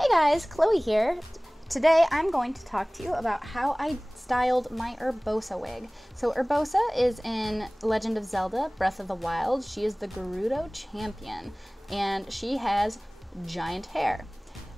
Hey guys, Chloe here. Today I'm going to talk to you about how I styled my Urbosa wig. So Urbosa is in Legend of Zelda Breath of the Wild. She is the Gerudo champion and she has giant hair.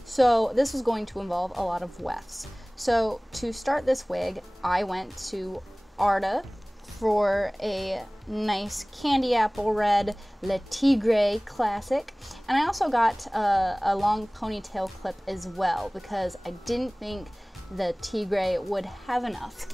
So this was going to involve a lot of wefts. So to start this wig, I went to Arda for a nice candy apple red Le Tigre classic. And I also got a, a long ponytail clip as well because I didn't think the Tigre would have enough.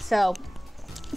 So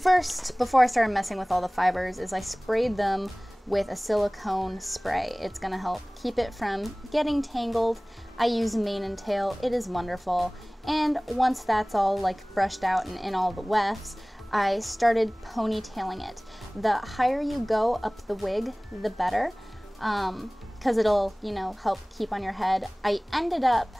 first, before I started messing with all the fibers, is I sprayed them with a silicone spray. It's gonna help keep it from getting tangled. I use mane and tail, it is wonderful. And once that's all like brushed out and in all the wefts, I started ponytailing it. The higher you go up the wig, the better, because um, it'll, you know, help keep on your head. I ended up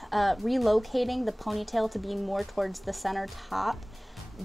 uh, relocating the ponytail to be more towards the center top,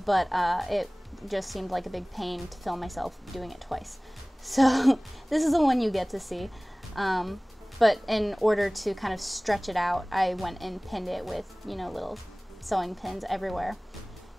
but uh, it just seemed like a big pain to film myself doing it twice. So this is the one you get to see. Um, but in order to kind of stretch it out, I went and pinned it with, you know, little sewing pins everywhere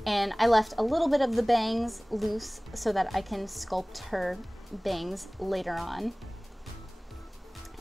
and I left a little bit of the bangs loose so that I can sculpt her bangs later on.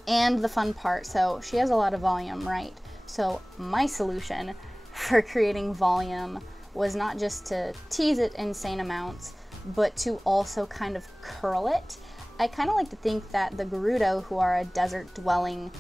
And the fun part, so she has a lot of volume, right? So my solution for creating volume was not just to tease it insane amounts, but to also kind of curl it. I kind of like to think that the Gerudo, who are a desert dwelling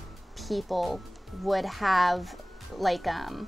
people, would have like um,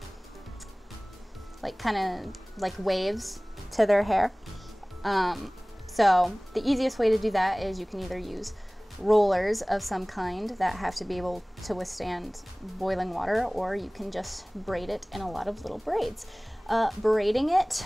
like kind of like waves to their hair. Um, so the easiest way to do that is you can either use rollers of some kind that have to be able to withstand boiling water or you can just braid it in a lot of little braids. Uh, braiding it,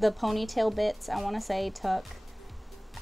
the ponytail bits, I want to say took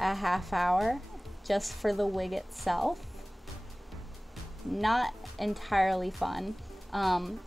a half hour just for the wig itself. Not entirely fun. Um,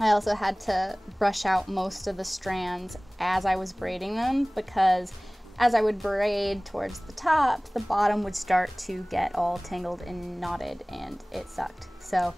I also had to brush out most of the strands as I was braiding them because as I would braid towards the top, the bottom would start to get all tangled and knotted and it sucked. So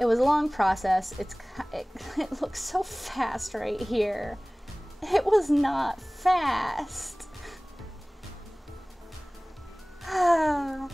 it was a long process. It's it, it looks so fast right here. It was not fast. but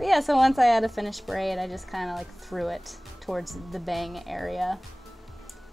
yeah, so once I had a finished braid, I just kind of like threw it towards the bang area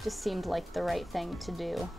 just seemed like the right thing to do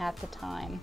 at the time.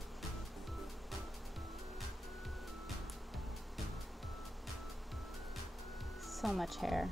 So much hair.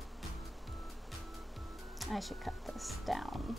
I should cut this down.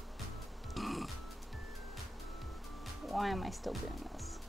Why am I still doing this?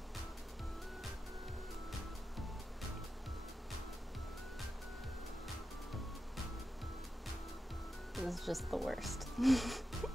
This is just the worst.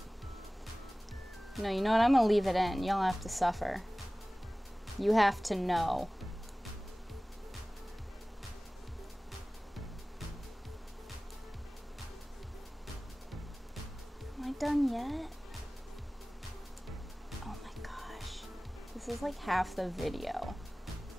No, you know what? I'm gonna leave it in. Y'all have to suffer. You have to know. Am I done yet? Oh my gosh. This is like half the video.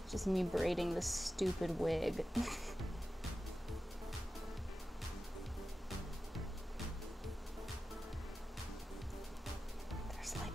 Just me braiding this stupid wig.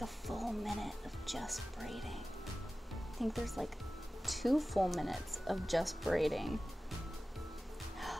a full minute of just braiding. I think there's like two full minutes of just braiding.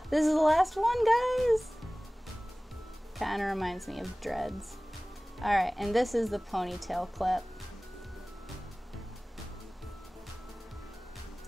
This is the last one, guys! Kind of reminds me of dreads. Alright, and this is the ponytail clip.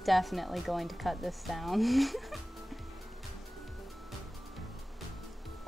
Definitely going to cut this down.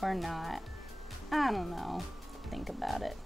or not. I don't know. Think about it.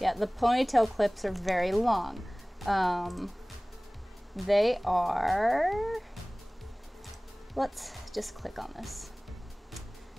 Yeah, the ponytail clips are very long. Um, they are, let's just click on this.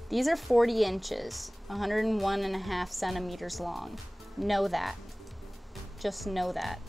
These are 40 inches, 101 and a half centimeters long. Know that. Just know that.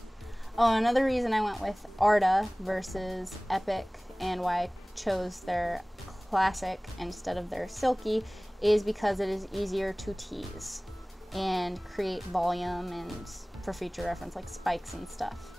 Oh, another reason I went with Arda versus Epic and why I chose their classic instead of their silky is because it is easier to tease and create volume and for future reference like spikes and stuff.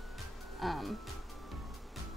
Um,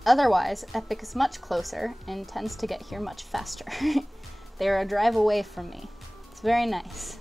otherwise, Epic is much closer and tends to get here much faster. they are a drive away from me. It's very nice.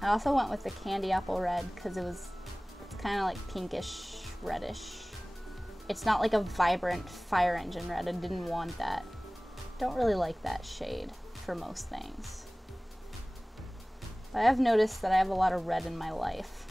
I also went with the candy apple red because it was it's kind of like pinkish reddish. It's not like a vibrant fire engine red. I didn't want that. Don't really like that shade for most things. But I have noticed that I have a lot of red in my life.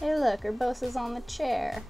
Hey look, Urbosa's on the chair,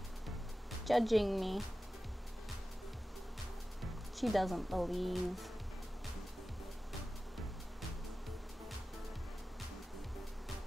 judging me. She doesn't believe.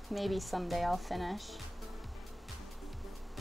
Maybe someday I'll finish.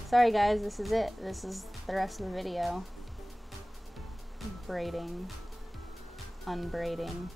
Sorry guys, this is it. This is the rest of the video. Braiding. Unbraiding.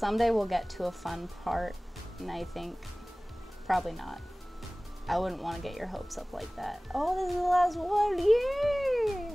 Someday we'll get to a fun part, and I think probably not. I wouldn't want to get your hopes up like that. Oh, this is the last one, yeah!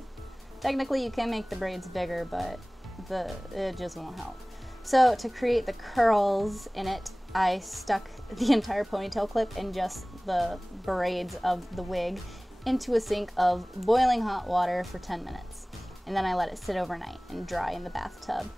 Technically, you can make the braids bigger, but the it just won't help. So to create the curls in it, I stuck the entire ponytail clip and just the braids of the wig into a sink of boiling hot water for 10 minutes. And then I let it sit overnight and dry in the bathtub.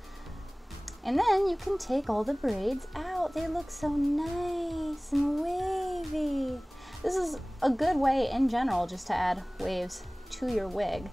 And then you can take all the braids out. They look so nice and wavy. This is a good way in general just to add waves to your wig.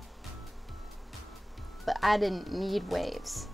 But I didn't need waves.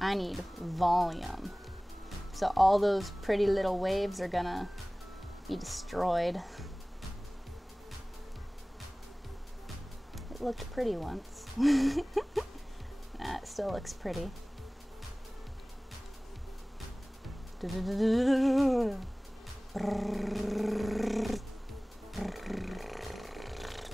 I need volume. So all those pretty little waves are gonna be destroyed. It looked pretty once. nah, it still looks pretty.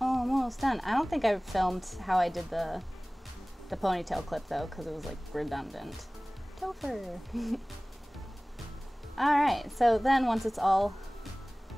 Almost done. I don't think I filmed how I did the the ponytail clip though, because it was like redundant. Topher! Alright, so then once it's all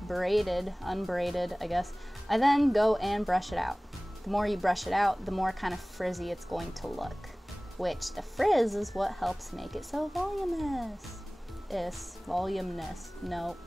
braided, unbraided, I guess, I then go and brush it out. The more you brush it out, the more kind of frizzy it's going to look. Which the frizz is what helps make it so voluminous. Is voluminous. No.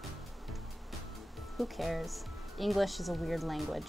Who cares? English is a weird language.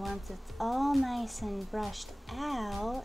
once it's all nice and brushed out,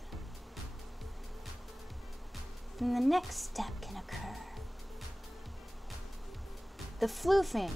then the next step can occur. The floofing.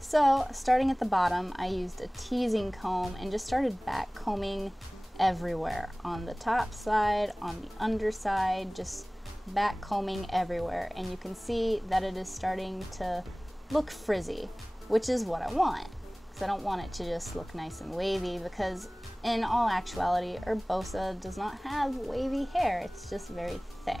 So starting at the bottom, I used a teasing comb and just started back combing everywhere. On the top side, on the underside, just back combing everywhere. And you can see that it is starting to look frizzy, which is what I want. Because I don't want it to just look nice and wavy because in all actuality, Urbosa does not have wavy hair. It's just very thick,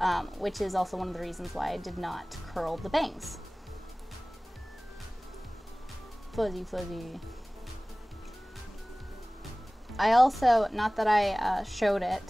um, which is also one of the reasons why I did not curl the bangs. Fuzzy, fuzzy. I also, not that I uh, showed it,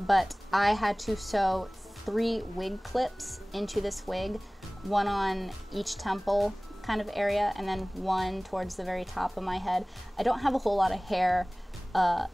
but I had to sew three wig clips into this wig, one on each temple kind of area and then one towards the very top of my head. I don't have a whole lot of hair uh,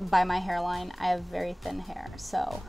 by my hairline. I have very thin hair, so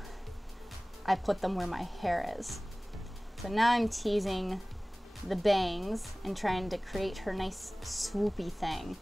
I put them where my hair is. So now I'm teasing the bangs and trying to create her nice swoopy thing.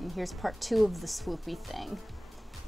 And here's part two of the swoopy thing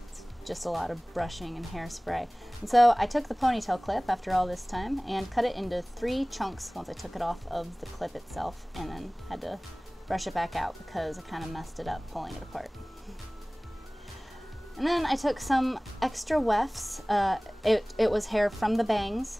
It's just a lot of brushing and hairspray. And so I took the ponytail clip after all this time and cut it into three chunks once I took it off of the clip itself and then had to brush it back out because I kind of messed it up pulling it apart. And then I took some extra wefts. Uh, it, it was hair from the bangs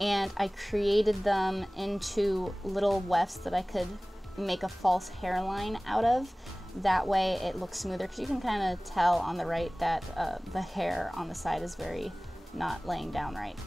and I created them into little wefts that I could make a false hairline out of that way it looks smoother because you can kind of tell on the right that uh, the hair on the side is very not laying down right.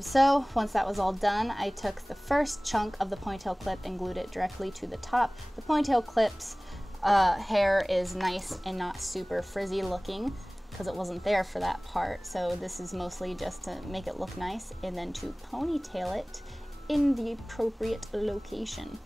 So once that was all done, I took the first chunk of the ponytail clip and glued it directly to the top. The ponytail clip's uh, hair is nice and not super frizzy looking because it wasn't there for that part. So this is mostly just to make it look nice and then to ponytail it in the appropriate location.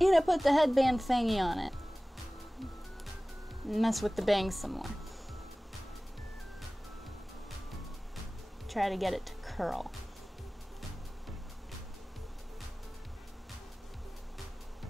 And I put the headband thingy on it. Mess with the bangs some more. Try to get it to curl.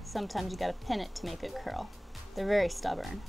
sometimes you gotta pin it to make it curl. They're very stubborn.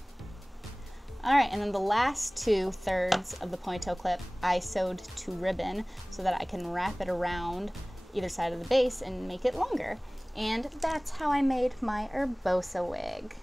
Alright, and then the last two thirds of the ponytail clip I sewed to ribbon so that I can wrap it around either side of the base and make it longer. And that's how I made my Urbosa wig.